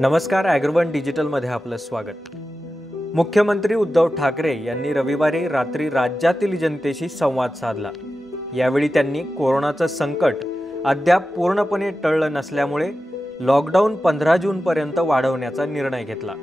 नमस्कार ॲग्रवन डिजिटलमध्ये आपलं स्वागत. मुख्यमंत्री उद्धव ठाकरे यांनी रविवारी रात्री राज्यातील जनतेशी संवाद साधला. यावेळी त्यांनी कोरोनाचं संकट अद्याप पूर्णपणे टळलं नसल्यामुळे लॉकडाऊन पंधरा जूनपर्यंत वाढवण्याचा निर्णय घेतला.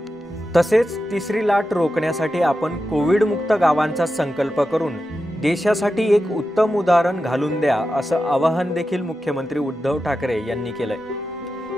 तसेच तिसरी लाट रोखण्यासाठी आपण कोविडमुक्त गावांचा संकल्प करून देशासाठी एक उत्तम उदाहरण घालून द्या असं आवाहन देखील मुख्यमंत्री उद्धव ठाकरे यांनी केलंय.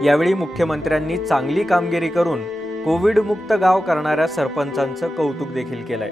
यावेळी मुख्यमंत्र्यांनी चांगली कामगिरी करून कोविडमुक्त गाव करणाऱ्या सरपंचांचं कौतुक देखील केलंय.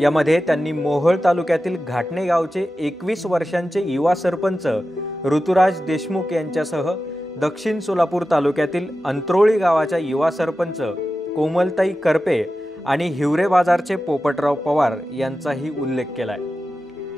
यामध्ये त्यांनी मोहोळ तालुक्यातील घाटणे गावचे एकवीस वर्षांचे युवा सरपंच ऋतुराज देशमुख यांच्यासह दक्षिण सोलापूर तालुक्यातील अंत्रोळी गावाच्या युवा सरपंच कोमलताई करपे आणि हिवरे बाजारचे पोपटराव पवार यांचाही उल्लेख केला आहे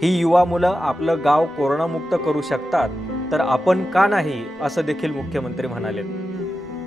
ही युवा मुलं आपलं गाव कोरोनामुक्त करू शकतात तर आपण का नाही असं देखील मुख्यमंत्री म्हणाले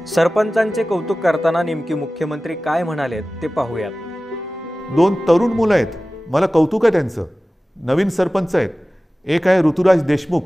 सरपंचांचे कौतुक करताना नेमकी मुख्यमंत्री काय म्हणालेत ते पाहूयात. दोन तरुण मुलं आहेत. मला कौतुक आहे त्यांचं. नवीन सरपंच आहेत. एक आहे ऋतुराज देशमुख.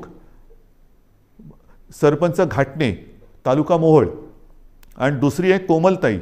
सरपंच घाटणे तालुका मोहोळ. आणि दुसरी आहे कोमलताई.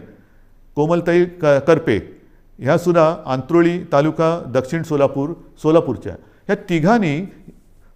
कोमलताई क करपे. ह्या सुद्धा आंत्रोळी तालुका दक्षिण सोलापूर सोलापूरच्या. ह्या तिघांनी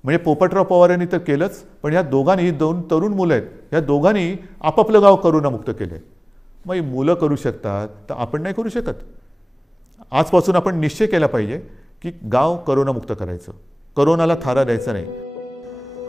म्हणजे पोपटराव पवार यांनी तर केलंच पण ह्या दोघांनी दोन तरुण मुलं आहेत ह्या दोघांनी आपापलं गाव करोनामुक्त केलं आहे मग ही मुलं करू शकतात तर आपण नाही करू शकत. आजपासून आपण निश्चय केला पाहिजे की गाव करोनामुक्त करायचं. करोनाला थारा द्यायचा नाही.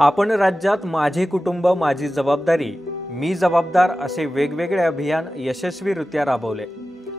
आपण राज्यात माझे कुटुंब माझी जबाबदारी मी जबाबदार असे वेगवेगळे अभियान यशस्वीरित्या राबवले.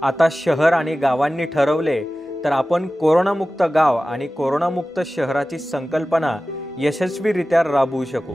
आता शहर आणि गावांनी ठरवले तर आपण कोरोनामुक्त गाव आणि कोरोनामुक्त शहराची संकल्पना यशस्वीरित्या राबवू शकू.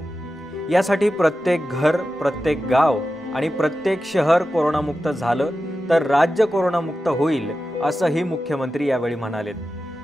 यासाठी प्रत्येक घर प्रत्येक गाव आणि प्रत्येक शहर कोरोनामुक्त झालं तर राज्य कोरोनामुक्त होईल असंही मुख्यमंत्री यावेळी म्हणालेत.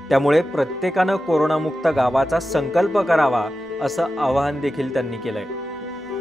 त्यामुळे प्रत्येकानं कोरोनामुक्त गावाचा संकल्प करावा असं आवाहन देखील त्यांनी केलंय.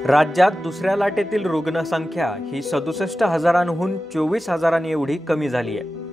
राज्यात दुसऱ्या लाटेतील रुग्णसंख्या ही सदुसष्ट हजारांहून चोवीस हजारांनी एवढी कमी झाली आहे.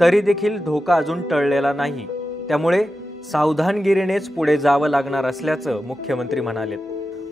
तरी देखील धोका अजून टळलेला नाही. त्यामुळे सावधानगिरीनेच पुढे जावं लागणार असल्याचं मुख्यमंत्री म्हणालेत.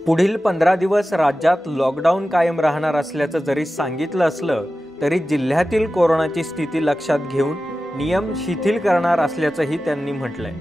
पुढील पंधरा दिवस राज्यात लॉकडाऊन कायम राहणार असल्याचं जरी सांगितलं असलं तरी जिल्ह्यातील कोरोनाची स्थिती लक्षात घेऊन नियम शिथिल करणार असल्याचंही त्यांनी म्हटलंय.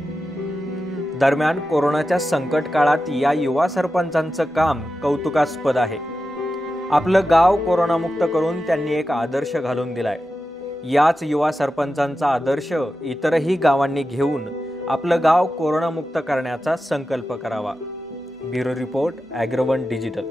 दरम्यान कोरोनाच्या संकट काळात या युवा सरपंचांचं काम कौतुकास्पद आहे. आपलं गाव कोरोनामुक्त करून त्यांनी एक आदर्श घालून दिलाय. याच युवा सरपंचांचा आदर्श इतरही गावांनी घेऊन आपलं गाव कोरोनामुक्त करण्याचा संकल्प करावा. Bureau report Agrowon digital.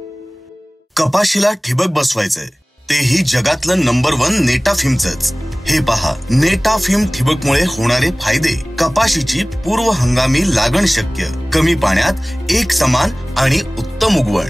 कपाशीला ठिबक बसवायचंय. तेही जगातलं नंबर वन नेटाफिमच हे पहा नेटाफिम ठिबकमुळे होणारे फायदे. कपाशीची पूर्व हंगामी लागण शक्य. कमी पाण्यात एक समान आणि उत्तम उगवण.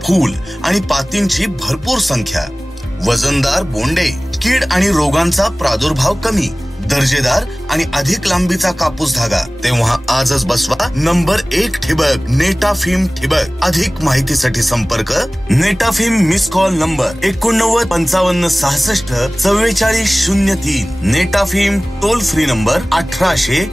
फूल आणि पातींची भरपूर संख्या. वजनदार बोंडे कीड आणि रोगांचा प्रादुर्भाव कमी दर्जेदार आणि अधिक लांबीचा कापूस धागा. तेव्हा आजच बसवा नंबर एक ठिबक नेटाफिम ठिबक. अधिक माहितीसाठी संपर्क नेटाफिम मिस कॉल नंबर एकोणनव्वद पंचावन्न सहासष्ट चव्वेचाळीस शून्य तीन. नेटाफिम टोल फ्री नंबर अठराशे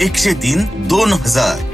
एकशे तीन दोन हजार.